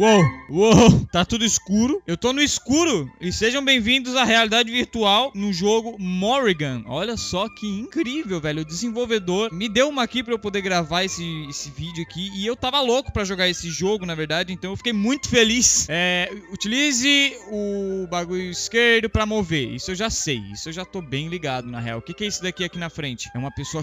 Uou, uou, tá tudo escuro. Eu tô no escuro. E sejam bem-vindos à realidade virtual no jogo Morrigan. Olha só que incrível, velho. O desenvolvedor me deu uma aqui pra eu poder gravar esse, esse vídeo aqui. E eu tava louco pra jogar esse jogo, na verdade. Então eu fiquei muito feliz. É, utilize o bagulho esquerdo pra mover. Isso eu já sei. Isso eu já tô bem ligado, na real. O que, que é isso daqui aqui na frente? É uma pessoa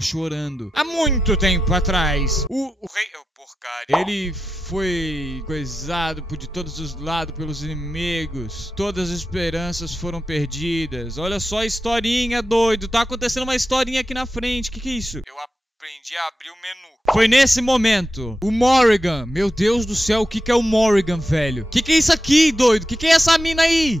chorando. Há muito tempo atrás, o, o rei... Porcaria. Ele foi coisado por de todos os lados pelos inimigos. Todas as esperanças foram perdidas. Olha só a historinha, doido. Tá acontecendo uma historinha aqui na frente. O que, que é isso? Eu aprendi a abrir o menu. Foi nesse momento. O Morrigan. Meu Deus do céu, o que, que é o Morrigan, velho? O que, que é isso aqui, doido? O que, que é essa mina aí?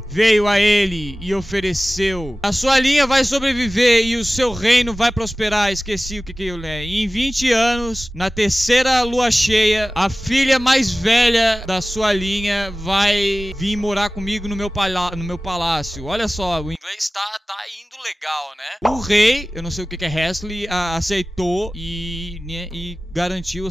Veio a ele e ofereceu. A sua linha vai sobreviver e o seu reino vai prosperar. Esqueci o que, que eu li. Em 20 anos, na terceira lua cheia, a filha mais velha da sua linha vai vir morar comigo no meu, no meu palácio. Olha só, o inglês tá, tá indo legal, né? O rei, eu não sei o que, que é Hesley, aceitou e, né, e garantiu a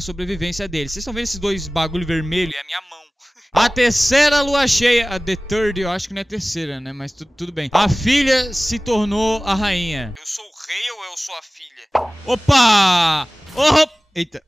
sobrevivência dele. Vocês estão vendo esses dois bagulho vermelho? É a minha mão. A terceira lua cheia, a The Third, eu acho que não é terceira, né? Mas tu, tudo bem. A filha se tornou a rainha. Eu sou o rei ou eu sou a filha? Opa! Oh! Eita.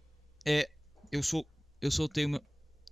É, eu sou, eu soltei o meu...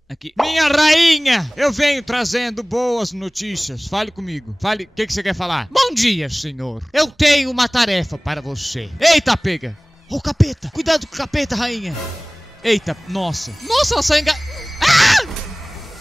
Aqui. Minha rainha! Eu venho trazendo boas notícias. Fale comigo. Fale. O que, que você quer falar? Bom dia, senhor. Eu tenho uma tarefa para você. Eita, pega! Ô, oh, capeta! Cuidado com o capeta, rainha! Eita, nossa! Nossa, ela saiu enga... Ah!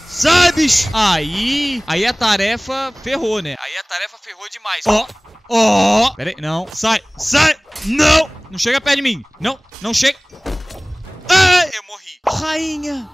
Sai, bicho! Aí... Aí a tarefa ferrou, né? Aí a tarefa ferrou demais. Ó! Oh, Ó! Oh. Pera aí, não. Sai! Sai! Não! Não chega perto de mim! Não! Não chega! Ai! Eu morri! Rainha!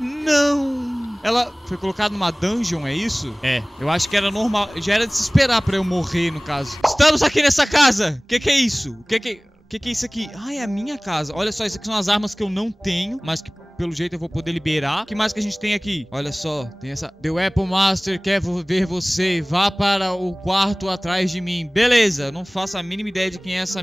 Não! Ela foi colocada numa dungeon, é isso? É. Eu acho que era normal. Já era de se esperar pra eu morrer, no caso. Estamos aqui nessa casa! O que, que é isso? O que que que, que é isso aqui? Ah, é a minha casa. Olha só, isso aqui são as armas que eu não tenho, mas que pelo jeito eu vou poder liberar. O que mais que a gente tem aqui? Olha só, tem essa... The Weapon Master quer ver você. Vá para o quarto atrás de mim. Beleza, não faço a mínima ideia de quem é essa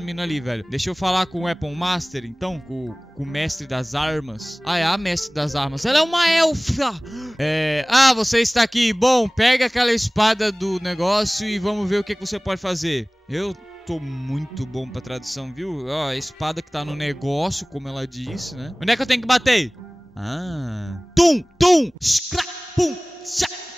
mina ali, velho. Deixa eu falar com o Weapon Master, então, com, com o mestre das armas. Ah, é a mestre das armas. Ela é uma elfa. É... Ah, você está aqui. Bom, pega aquela espada do negócio e vamos ver o que, que você pode fazer. Eu tô muito bom pra tradução, viu? Ó, a espada que tá no negócio, como ela disse, né? Onde é que eu tenho que bater? Ah. Tum, tum, scra, pum, xa,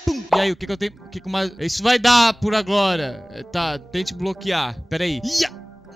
pum. E aí, o que que eu tenho? O que que mais? Isso vai dar por agora. É, tá, tente bloquear. Pera aí. Ia.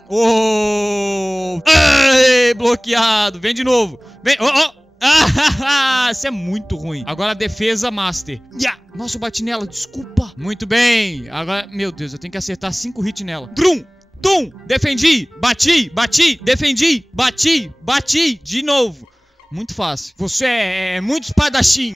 Oh! Ei, bloqueado. Vem de novo. Vem. Oh, oh. Ah, isso é muito ruim. Agora a defesa master. Yeah. Nossa, eu bati nela, desculpa. Muito bem. Agora, meu Deus, eu tenho que acertar cinco hits nela. Drum. Tum! Defendi! Bati! Bati! Defendi! Bati! Bati! De novo! Muito fácil. Você é, é muito espadachim.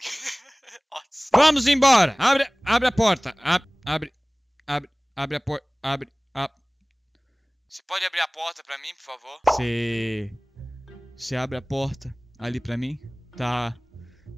Vamos embora. Abre, abre a porta. Abre, abre, abre, abre a porta. Abre, abre. Você pode abrir a porta pra mim, por favor? Você... Você abre a porta ali pra mim? Tá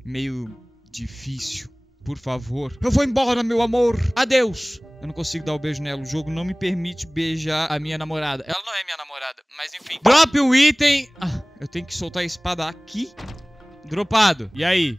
meio difícil. Por favor. Eu vou embora, meu amor. Adeus. Eu não consigo dar o um beijo nela. O jogo não me permite beijar a minha namorada. Ela não é minha namorada, mas enfim. Drop um item. Ah, eu tenho que soltar a espada aqui. Dropado. E aí?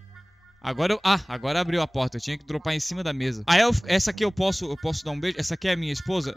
Agora eu... Ah, agora abriu a porta. Eu tinha que dropar em cima da mesa. Aí eu... essa aqui eu posso, eu posso dar um beijo? Essa aqui é a minha esposa?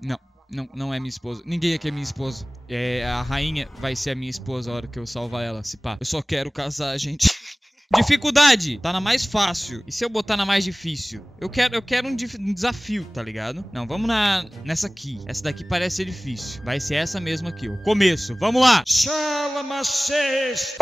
Não. Não, não é minha esposa. Ninguém aqui é minha esposa. É, a rainha vai ser a minha esposa a hora que eu salvar ela, se pá. Eu só quero casar, gente. Dificuldade. Tá na mais fácil. E se eu botar na mais difícil? Eu quero, eu quero um, um, desafio, tá ligado? Não, vamos na nessa aqui. Essa daqui parece ser difícil. Vai ser essa mesma aqui, ó. Começo. Vamos lá.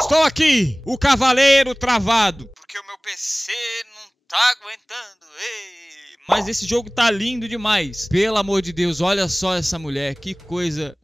Estou aqui. O cavaleiro travado. Porque o meu PC não tá aguentando. Ei. Mas esse jogo tá lindo demais. Pelo amor de Deus, olha só essa mulher. Que coisa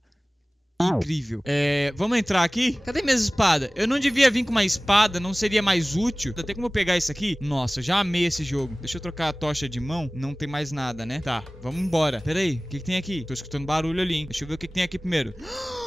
incrível. É, vamos entrar aqui? Cadê minhas espadas? Eu não devia vir com uma espada, não seria mais útil. Tem como eu pegar isso aqui? Nossa, já amei esse jogo. Deixa eu trocar a tocha de mão. Não tem mais nada, né? Tá, vamos embora. Pera aí, o que, que tem aqui? Tô escutando barulho ali, hein? Deixa eu ver o que, que tem aqui primeiro.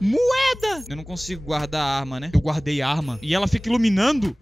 Moeda! Eu não consigo guardar a arma, né? Eu guardei a arma. E ela fica iluminando?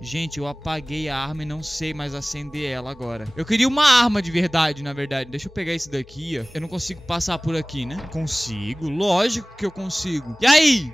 Gente, eu apaguei a arma e não sei mais acender ela agora. Eu queria uma arma de verdade, na verdade. Deixa eu pegar esse daqui, ó. Eu não consigo passar por aqui, né? Consigo. Lógico que eu consigo. E aí?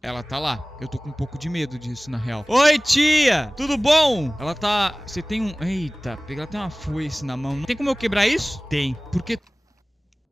Ela tá lá. Eu tô com um pouco de medo disso, na real. Oi, tia! Tudo bom? Ela tá... Você tem um... Eita, ela tem uma foice na mão. Tem como eu quebrar isso? Tem. Porque...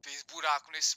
Fez buraco nesse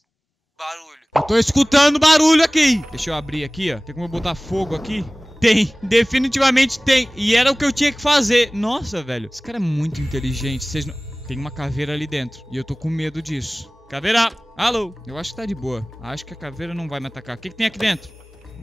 barulho. Eu tô escutando barulho aqui. Deixa eu abrir aqui, ó. Tem como eu botar fogo aqui? Tem, definitivamente tem. E era o que eu tinha que fazer. Nossa, velho. Esse cara é muito inteligente. Vocês não... Tem uma caveira ali dentro. E eu tô com medo disso. Caveira! Alô! Eu acho que tá de boa. Acho que a caveira não vai me atacar. O que, que tem aqui dentro?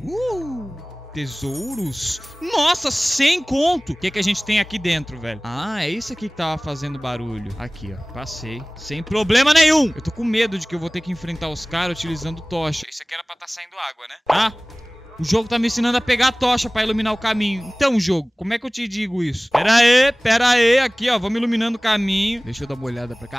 Uh! Tesouros? Nossa, 100 conto! O que, que a gente tem aqui dentro, velho? Ah, é isso aqui que tava fazendo barulho. Aqui, ó. Passei. Sem problema nenhum! Eu tô com medo de que eu vou ter que enfrentar os caras utilizando tocha. Isso aqui era pra tá saindo água, né? Ah! O jogo tá me ensinando a pegar a tocha pra iluminar o caminho. Então, jogo, como é que eu te digo isso? Pera aí, pera aí. Aqui, ó. Vamos iluminando o caminho. Deixa eu dar uma olhada pra cá.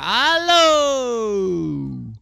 Alô!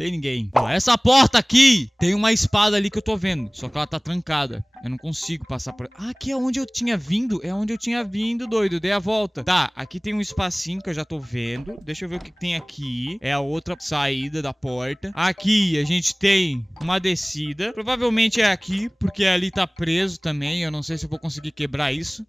Tem ninguém. Ó, essa porta aqui tem uma espada ali que eu tô vendo. Só que ela tá trancada. Eu não consigo passar por... Ah, aqui é onde eu tinha vindo. É onde eu tinha vindo, doido. Dei a volta. Tá, aqui tem um espacinho que eu já tô vendo. Deixa eu ver o que tem aqui. É a outra saída da porta. Aqui a gente tem uma descida. Provavelmente é aqui, porque ali tá preso também. Eu não sei se eu vou conseguir quebrar isso.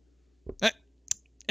É...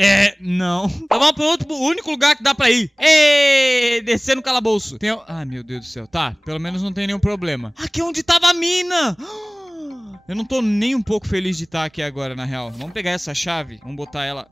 É, não. Tá, vamos pro outro, único lugar que dá pra ir. Ê, descer no calabouço. Tem... Ai, meu Deus do céu. Tá, pelo menos não tem nenhum problema. Aqui é onde tava a mina. Eu não tô nem um pouco feliz de estar aqui agora, na real. Vamos pegar essa chave. Vamos botar ela...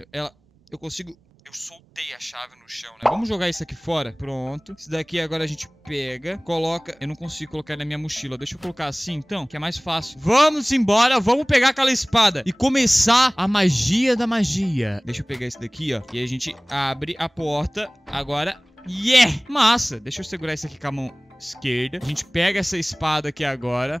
Ela... Eu consigo... Eu soltei a chave no chão, né? Vamos jogar isso aqui fora. Pronto. Isso daqui agora a gente pega, coloca... Eu não consigo colocar na minha mochila. Deixa eu colocar assim, então, que é mais fácil. Vamos embora, vamos pegar aquela espada e começar a magia da magia. Deixa eu pegar esse daqui, ó. E a gente abre a porta. Agora... Yeah! Massa! Deixa eu segurar isso aqui com a mão esquerda. A gente pega essa espada aqui agora.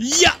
Yeah!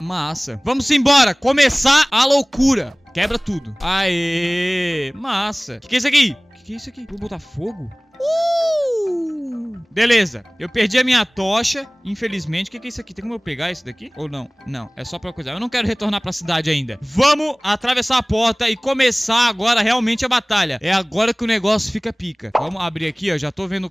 Massa. Vamos embora. Começar a loucura. Quebra tudo. Aê! Massa. O que, que é isso aqui? O que, que é isso aqui? Vou botar fogo? Uh! Beleza, eu perdi a minha tocha, infelizmente. O que, que é isso aqui? Tem como eu pegar isso daqui? Ou não? Não, é só pra coisa. Eu não quero retornar pra cidade ainda. Vamos atravessar a porta e começar agora realmente a batalha. É agora que o negócio fica pica. Vamos abrir aqui, ó. Já tô vendo o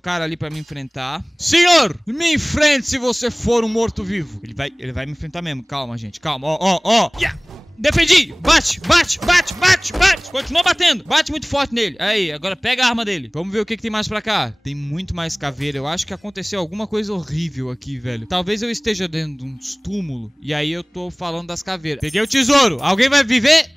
cara ali pra me enfrentar. Senhor, me enfrente se você for um morto-vivo. Ele vai, ele vai me enfrentar mesmo. Calma, gente. Calma. Ó, ó, ó. Yeah. Defendi! Bate, bate, bate, bate, bate! Continua batendo! Bate muito forte nele. Aí, agora pega a arma dele. Vamos ver o que, que tem mais pra cá. Tem muito mais caveira. Eu acho que aconteceu alguma coisa horrível aqui, velho. Talvez eu esteja dentro de uns túmulos. E aí eu tô falando das caveiras. Peguei o tesouro. Alguém vai viver?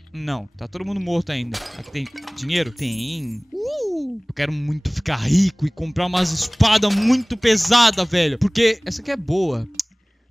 Não, tá todo mundo morto ainda. Aqui tem dinheiro? Tem. Uh, eu quero muito ficar rico e comprar umas espadas muito pesadas, velho. Porque essa aqui é boa.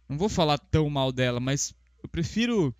Não vou falar tão mal dela, mas eu prefiro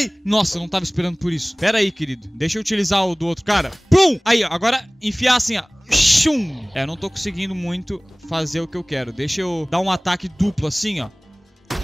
Aí! Nossa, eu não tava esperando por isso. Pera aí, querido. Deixa eu utilizar o do outro cara. Pum! Aí, ó. Agora enfiar assim, ó. Shum! É, eu não tô conseguindo muito fazer o que eu quero. Deixa eu dar um ataque duplo assim, ó.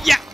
Yeah!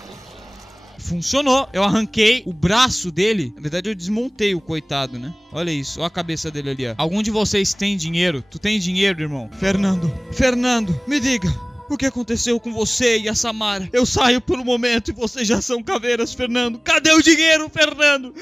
Funcionou. Eu arranquei o braço dele. Na verdade, eu desmontei o coitado, né? Olha isso. Olha a cabeça dele ali, ó. Algum de vocês tem dinheiro? Tu tem dinheiro, irmão? Fernando. Fernando, me diga. O que aconteceu com você e a Samara? Eu saio por um momento e vocês já são caveiras, Fernando. Cadê o dinheiro, Fernando?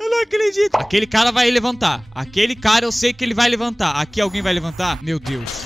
Eu não acredito. Aquele cara vai levantar. Aquele cara eu sei que ele vai levantar. Aqui alguém vai levantar? Meu Deus.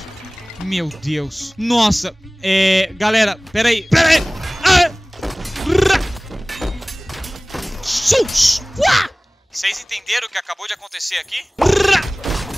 Meu Deus. Nossa. É. Galera, peraí. Peraí. Ah! Vocês entenderam o que acabou de acontecer aqui?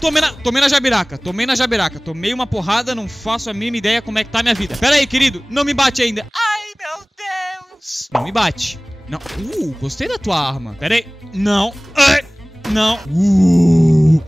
Tomei na, tomei na jabiraca. Tomei na jabiraca. Tomei uma porrada, não faço a mínima ideia como é que tá a minha vida. Pera aí, querido. Não me bate ainda. Ai, meu Deus. Não me bate. Não. Uh, gostei da tua arma. Pera aí. Não. Ai. Não. Uh.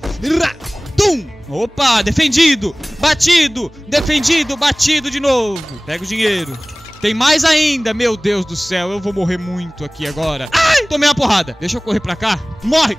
Tum. Opa, defendido. Batido. Defendido. Batido de novo. Pega o dinheiro. Tem mais ainda, meu Deus do céu. Eu vou morrer muito aqui agora. Ai, tomei uma porrada. Deixa eu correr pra cá. Morre.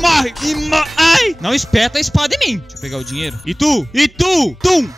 Morre e morre. Ai! Não espeta a espada em mim. Deixa eu pegar o dinheiro. E tu? E tu? Tum!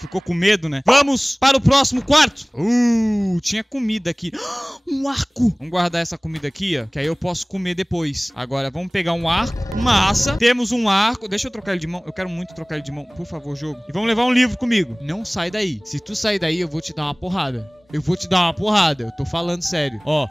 Ficou com medo, né? Vamos para o próximo quarto. Uh, tinha comida aqui. Um arco. Vamos guardar essa comida aqui, ó. Que aí eu posso comer depois. Agora, vamos pegar um arco. Massa. Temos um arco. Deixa eu trocar ele de mão. Eu quero muito trocar ele de mão. Por favor, jogo. E vamos levar um livro comigo. Não sai daí. Se tu sair daí, eu vou te dar uma porrada. Eu vou te dar uma porrada. Eu tô falando sério. Ó,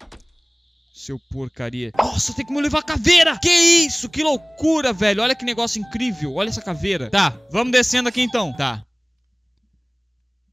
seu porcaria. Nossa, tem como levar a caveira. Que isso? Que loucura, velho. Olha que negócio incrível. Olha essa caveira. Tá, vamos descendo aqui então. Tá.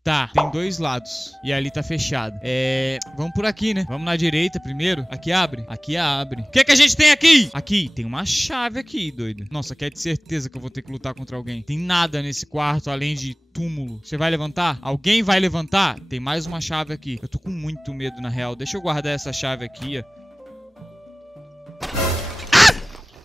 Tá, tem dois lados. E ali tá fechado. É. Vamos por aqui, né? Vamos na direita primeiro. Aqui abre. Aqui abre. O que, que a gente tem aqui? Aqui, tem uma chave aqui, doido. Nossa, quer de certeza que eu vou ter que lutar contra alguém. Tem nada nesse quarto além de túmulo. Você vai levantar? Alguém vai levantar? Tem mais uma chave aqui. Eu tô com muito medo, na real. Deixa eu guardar essa chave aqui, ó.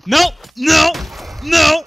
Não! Não! Não!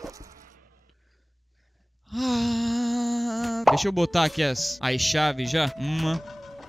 Ah, deixa eu botar aqui as, as chaves já. Uma,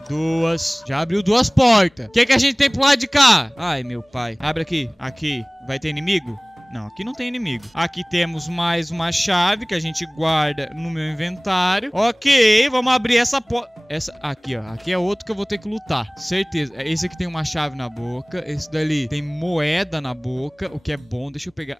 duas. Já abriu duas portas. O que, que a gente tem pro lado de cá? Ai, meu pai. Abre aqui. Aqui. Vai ter inimigo? Não, aqui não tem inimigo. Aqui temos mais uma chave que a gente guarda no meu inventário. Ok, vamos abrir essa porta. Essa aqui, ó. Aqui é outro que eu vou ter que lutar. Certeza. Esse aqui tem uma chave na boca. Esse dali tem moeda na boca, o que é bom. Deixa eu pegar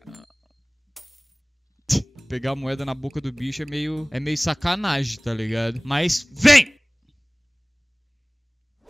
pegar a moeda na boca do bicho é meio, é meio sacanagem, tá ligado? Mas vem!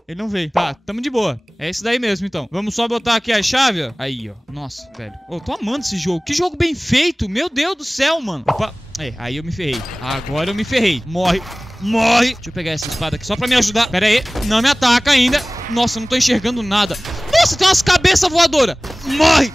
Ele não veio. Tá, tamo de boa. É esse daí mesmo, então. Vamos só botar aqui a chave, ó. Aí, ó. Nossa, velho. Ô, oh, tô amando esse jogo. Que jogo bem feito. Meu Deus do céu, mano. Opa. É, aí eu me ferrei. Agora eu me ferrei. Morre. Morre. Deixa eu pegar essa espada aqui só pra me ajudar. Pera aí. Não me ataca ainda. Nossa, não tô enxergando nada. Nossa, tem umas cabeças voadoras. Morre.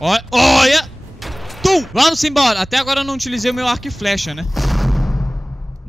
Olha. Olha. Tum! Vamos embora. Até agora eu não utilizei o meu arco e flecha, né?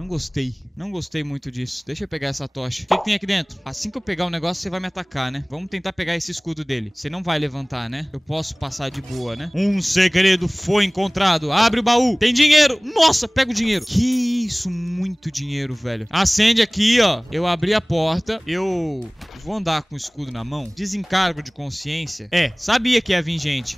Não gostei. Não gostei muito disso. Deixa eu pegar essa tocha. O que, que, tem aqui dentro? Assim que eu pegar o negócio, você vai me atacar, né? Vamos tentar pegar esse escudo dele. Você não vai levantar, né? Eu posso passar de boa, né? Um segredo foi encontrado. Abre o baú. Tem dinheiro. Nossa, pega o dinheiro. Que isso, muito dinheiro, velho. Acende aqui, ó. Eu abri a porta. Eu vou andar com o escudo na mão. Desencargo de consciência. É, sabia que ia vir gente.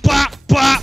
Pá, pá.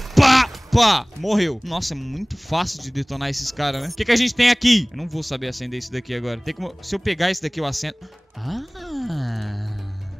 Opa! Morreu. Nossa, é muito fácil de detonar esses caras, né? O que, que a gente tem aqui? Eu não vou saber acender isso daqui agora. Tem como... Se eu pegar esse daqui, eu acendo... Ah...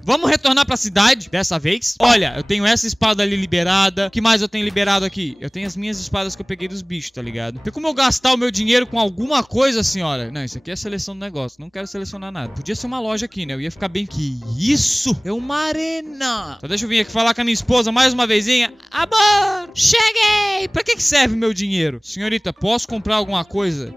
Vamos retornar pra cidade dessa vez. Olha, eu tenho essa espada ali liberada. O que mais eu tenho liberado aqui? Eu tenho as minhas espadas que eu peguei dos bichos, tá ligado? Tem como eu gastar o meu dinheiro com alguma coisa, senhora? Não, isso aqui é seleção do negócio. Não quero selecionar nada. Podia ser uma loja aqui, né? Eu ia ficar bem... Que isso? É uma arena. Só deixa eu vir aqui falar com a minha esposa mais uma vezinha. Amor, cheguei! Pra que serve o meu dinheiro? Senhorita, posso comprar alguma coisa?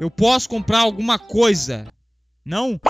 Eu posso comprar alguma coisa. Não?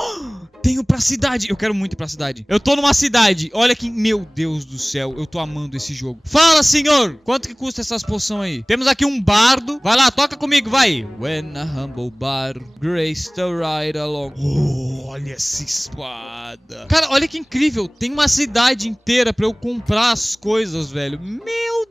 Tenho pra cidade. Eu quero muito ir pra cidade. Eu tô numa cidade. Olha que... Meu Deus do céu. Eu tô amando esse jogo. Fala, senhor. Quanto que custa essas poções aí? Temos aqui um bardo. Vai lá, toca comigo, vai. When a humble bar grace the ride along. Oh, olha essa espada. Cara, olha que incrível. Tem uma cidade inteira pra eu comprar as coisas, velho. Meu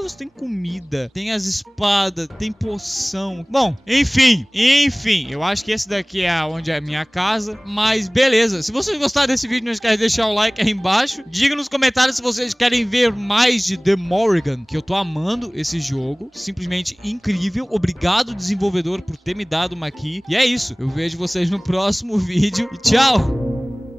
Deus, tem comida, tem as espadas, tem poção. Bom, enfim, enfim, eu acho que esse daqui é onde é a minha casa, mas beleza. Se vocês gostaram desse vídeo, não esquece de deixar o like aí embaixo. Diga nos comentários se vocês querem ver mais de The Morrigan, que eu tô amando esse jogo, simplesmente incrível. Obrigado, desenvolvedor, por ter me dado uma aqui. E é isso, eu vejo vocês no próximo vídeo e tchau!